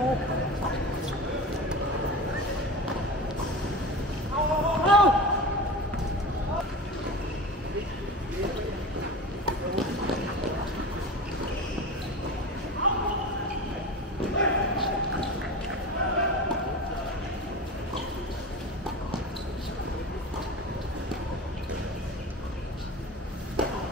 Não.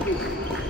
Thank